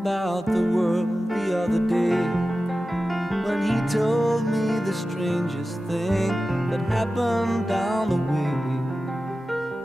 about the world the other day when he told me the strangest thing that happened down the way.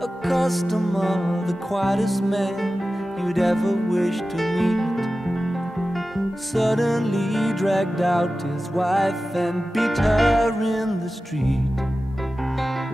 A customer, the quietest man you'd ever wish to meet, suddenly dragged out his wife and beat her in the street.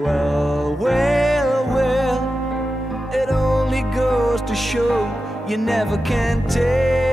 Well, well, well, it only goes to show you never can tell.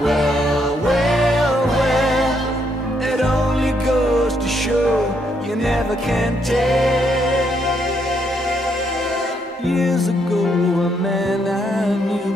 Well, well, well, it only goes to show you never can tell. Years ago, a man I knew,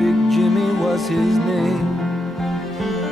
Big Jimmy was his name,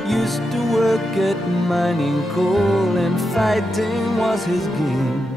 used to work at mining coal, and fighting was his game.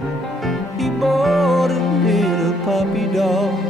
He bought a little puppy dog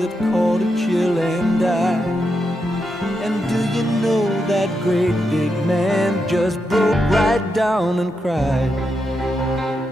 that caught a chill and died. That great big man just broke right down and cried?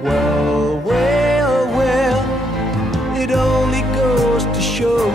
Well, well, well, it only goes to show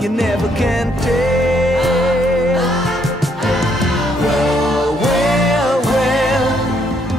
you never can tell. Well, well, well,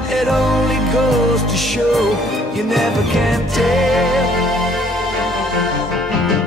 it only goes to show you never can tell.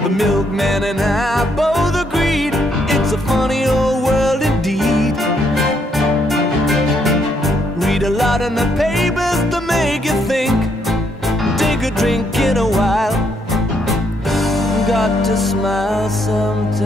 The milkman and I both Read a lot in the papers to make you think. Take a drink in a while. Got to smile sometimes.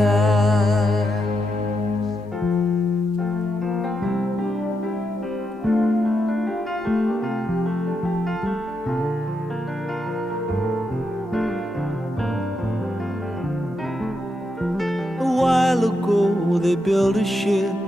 A while ago they built a ship,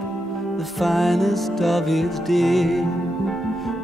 finest of its day,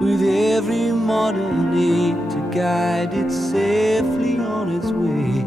with every modern aid to guide it safely on its way.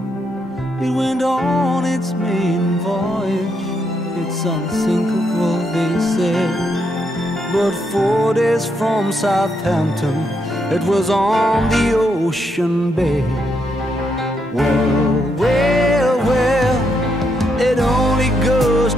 It went on its main voyage, it's unsinkable, they said. But four days from Southampton, it was on the ocean bed. Well,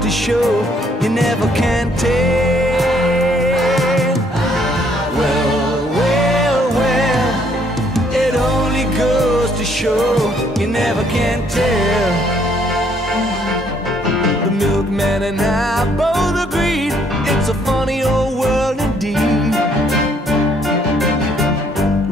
to show you never can tell. Well, well, well, it only goes to show you never can tell. The milkman and I both agreed it's a funny old world indeed.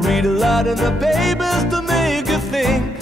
Read a lot in the papers to make you think.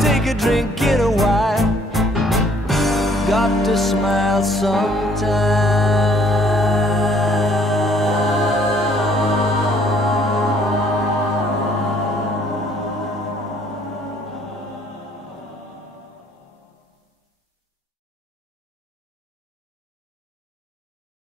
Take a drink in a Got to smile sometimes.